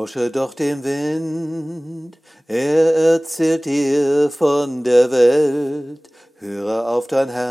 Lausche doch dem Wind, er erzählt dir von der Welt, höre auf dein Herz,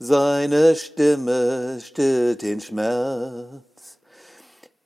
seine Stimme stillt den Schmerz.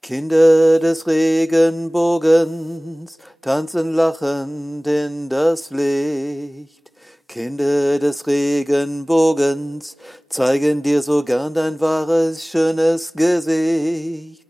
Kinder des Regenbogens tanzen lachend in das Licht. Kinder des Regenbogens zeigen dir so gern dein wahres, schönes Gesicht.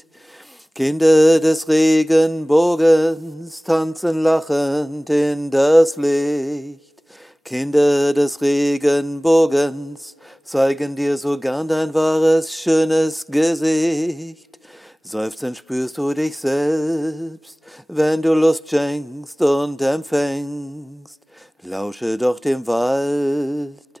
Kinder des Regenbogens tanzen lachend in das Licht. Kinder des Regenbogens zeigen dir so gern dein wahres, schönes Gesicht. Seufzend spürst du dich selbst, wenn du Lust schenkst und empfängst. Lausche doch dem Wald,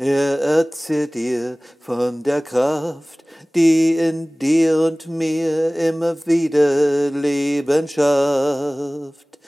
er erzählt dir von der Kraft, die in dir und mir immer wieder Leben schafft.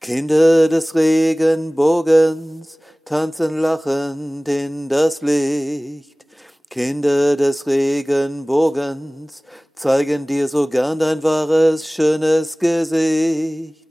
Kinder des Regenbogens tanzen lachend in das Licht. Kinder des Regenbogens zeigen dir so gern dein wahres, schönes Gesicht.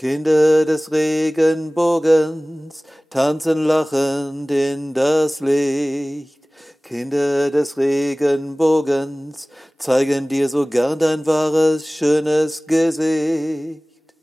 Kinder des Regenbogens tanzen lachend in das Licht. Kinder des Regenbogens zeigen dir so gern dein wahres, schönes Gesicht.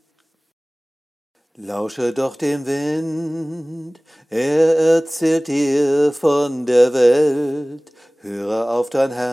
Lausche doch dem Wind, er erzählt dir von der Welt, höre auf dein Herz,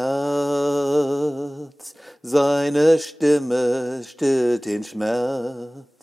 seine Stimme stillt den Schmerz.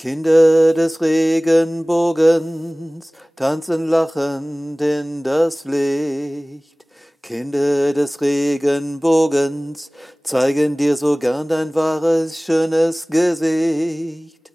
Kinder des Regenbogens tanzen lachend in das Licht. Kinder des Regenbogens zeigen dir so gern dein wahres, schönes Gesicht.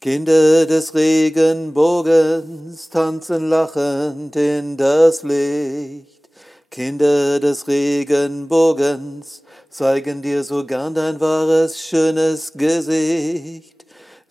Kinder des Regenbogens tanzen lachend in das Licht. Kinder des Regenbogens zeigen dir so gern dein wahres, schönes Gesicht.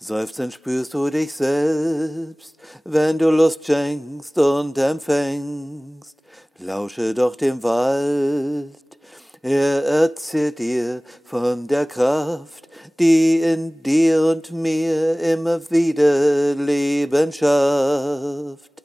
Seufzend spürst du dich selbst, wenn du Lust schenkst und empfängst. Lausche doch dem Wald, er erzählt dir von der Kraft, die in dir und mir immer wieder Leben schafft.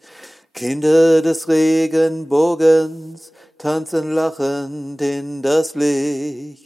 Kinder des Regenbogens tanzen lachend in das Licht.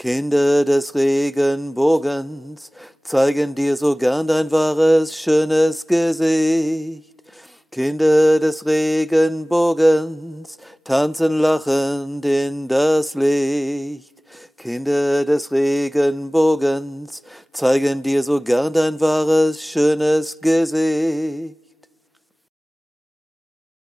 Kinder des Regenbogens zeigen dir so gern dein wahres, schönes Gesicht. Kinder des Regenbogens tanzen lachend in das Licht. Kinder des Regenbogens zeigen dir so gern dein wahres, schönes Gesicht.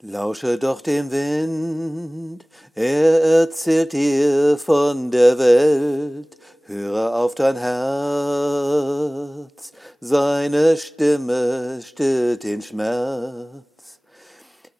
Lausche doch dem Wind, er erzählt dir von der Welt, höre auf dein Herz, seine Stimme stillt den Schmerz.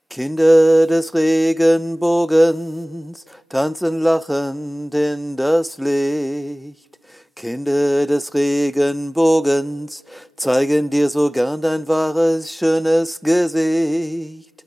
Kinder des Regenbogens tanzen lachend in das Licht. Kinder des Regenbogens zeigen dir so gern dein wahres, schönes Gesicht.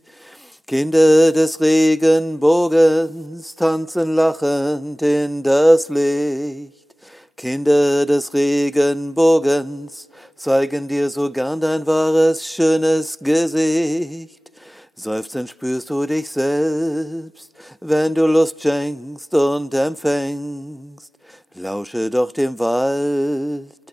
Kinder des Regenbogens tanzen lachend in das Licht. Kinder des Regenbogens zeigen dir so gern dein wahres, schönes Gesicht. Seufzend spürst du dich selbst, wenn du Lust schenkst und empfängst. Lausche doch dem Wald,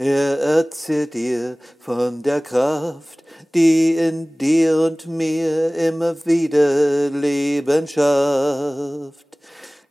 er erzählt dir von der Kraft, die in dir und mir immer wieder Leben schafft.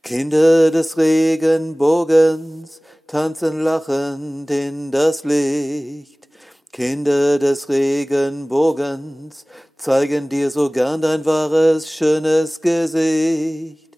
Kinder des Regenbogens tanzen lachend in das Licht. Kinder des Regenbogens zeigen dir so gern dein wahres, schönes Gesicht.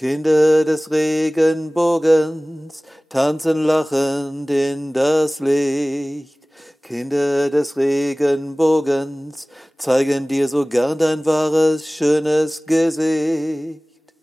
Kinder des Regenbogens tanzen lachend in das Licht. Kinder des Regenbogens zeigen dir so gern dein wahres, schönes Gesicht.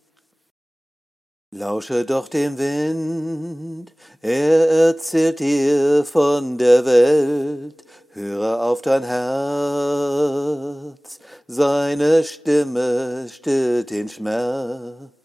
Lausche doch dem Wind, er erzählt dir von der Welt, höre auf dein Herz, seine Stimme stillt den Schmerz.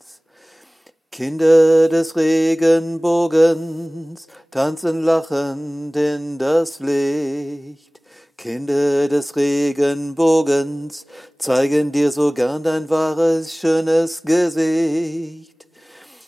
Kinder des Regenbogens tanzen lachend in das Licht. Kinder des Regenbogens zeigen dir so gern dein wahres, schönes Gesicht.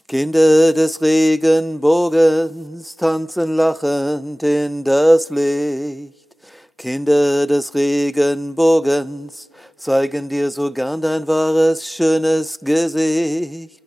Kinder des Regenbogens tanzen lachend in das Licht. Kinder des Regenbogens zeigen dir so gern dein wahres, schönes Gesicht.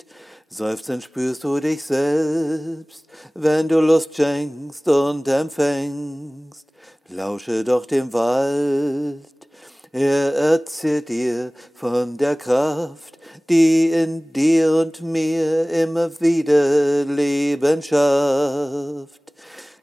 Seufzend spürst du dich selbst, wenn du Lust schenkst und empfängst. Lausche doch dem Wald, er erzählt dir von der Kraft, die in dir und mir immer wieder Leben schafft.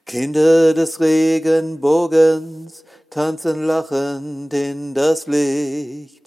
Kinder des Regenbogens tanzen lachend in das Licht.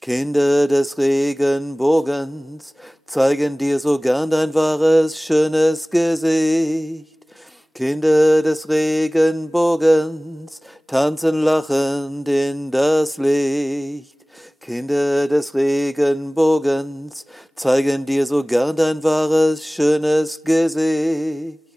Kinder des Regenbogens zeigen dir so gern dein wahres, schönes Gesicht. Kinder des Regenbogens tanzen lachend in das Licht. Kinder des Regenbogens zeigen dir so gern dein wahres, schönes Gesicht.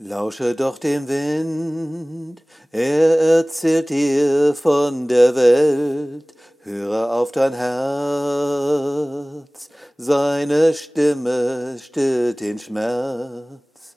Lausche doch dem Wind, er erzählt dir von der Welt, höre auf dein Herz, seine Stimme stillt den Schmerz.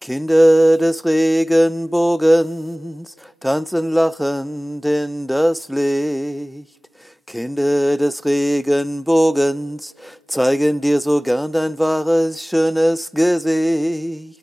Kinder des Regenbogens tanzen lachend in das Licht. Kinder des Regenbogens zeigen dir so gern dein wahres, schönes Gesicht.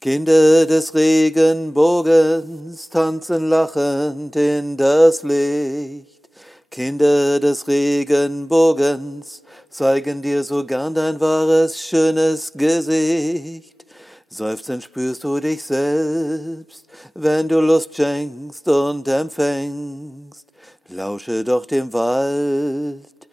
Kinder des Regenbogens tanzen lachend in das Licht. Kinder des Regenbogens zeigen dir so gern dein wahres, schönes Gesicht. Seufzend spürst du dich selbst, wenn du Lust schenkst und empfängst. Lausche doch dem Wald,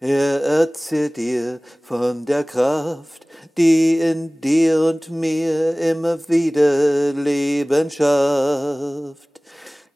er erzählt dir von der Kraft, die in dir und mir immer wieder Leben schafft.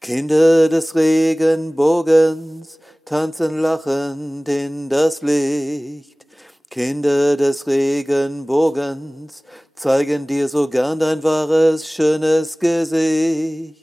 Kinder des Regenbogens tanzen lachend in das Licht. Kinder des Regenbogens zeigen dir so gern dein wahres, schönes Gesicht.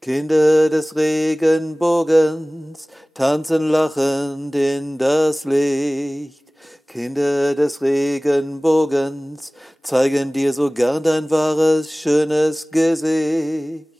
Kinder des Regenbogens tanzen lachend in das Licht. Kinder des Regenbogens zeigen dir so gern dein wahres, schönes Gesicht.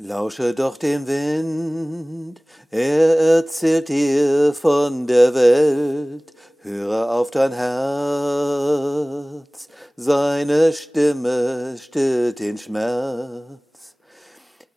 Lausche doch dem Wind, er erzählt dir von der Welt, höre auf dein Herz, seine Stimme stillt den Schmerz.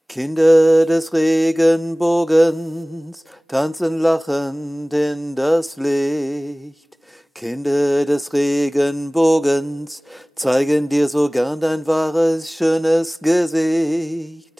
Kinder des Regenbogens tanzen lachend in das Licht. Kinder des Regenbogens zeigen dir so gern dein wahres, schönes Gesicht.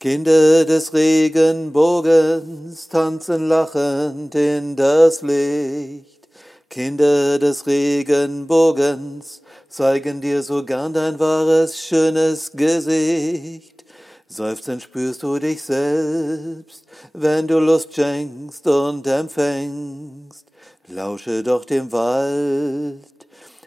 Kinder des Regenbogens tanzen lachend in das Licht. Kinder des Regenbogens zeigen dir so gern dein wahres, schönes Gesicht. Seufzend spürst du dich selbst, wenn du Lust schenkst und empfängst. Lausche doch dem Wald,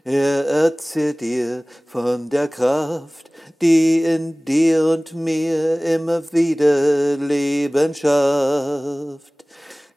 er erzählt dir von der Kraft, die in dir und mir immer wieder Leben schafft.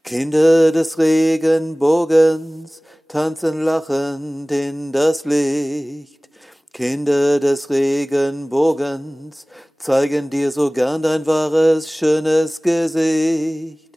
Kinder des Regenbogens, tanzen lachend in das Licht. Kinder des Regenbogens zeigen dir so gern dein wahres, schönes Gesicht.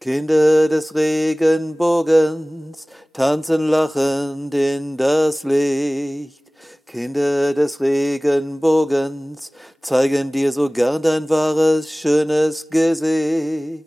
Kinder des Regenbogens tanzen lachend in das Licht. Kinder des Regenbogens zeigen dir so gern dein wahres, schönes Gesicht.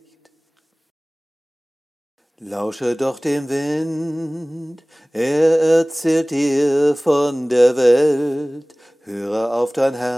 Lausche doch dem Wind, er erzählt dir von der Welt, höre auf dein Herz,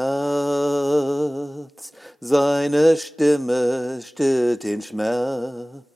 seine Stimme stillt den Schmerz.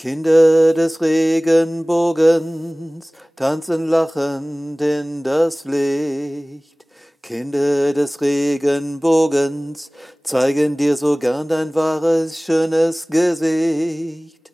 Kinder des Regenbogens tanzen lachend in das Licht. Kinder des Regenbogens zeigen dir so gern dein wahres, schönes Gesicht.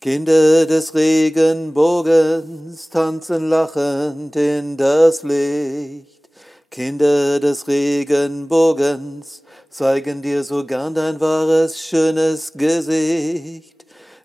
Kinder des Regenbogens tanzen lachend in das Licht. Kinder des Regenbogens zeigen dir so gern dein wahres, schönes Gesicht.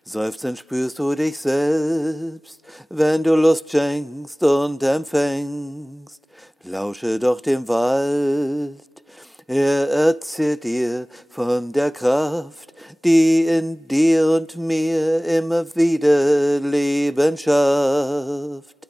Seufzend spürst du dich selbst, wenn du Lust schenkst und empfängst. Lausche doch dem Wald, er erzählt dir von der Kraft, die in dir und mir immer wieder Leben schafft.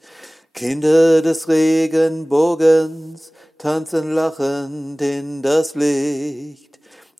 Kinder des Regenbogens tanzen lachend in das Licht.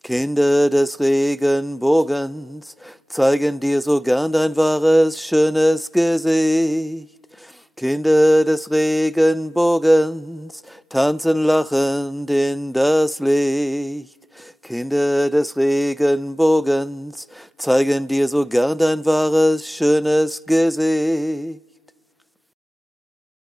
Kinder des Regenbogens zeigen dir so gern dein wahres, schönes Gesicht. Kinder des Regenbogens tanzen lachend in das Licht. Kinder des Regenbogens zeigen dir so gern dein wahres, schönes Gesicht.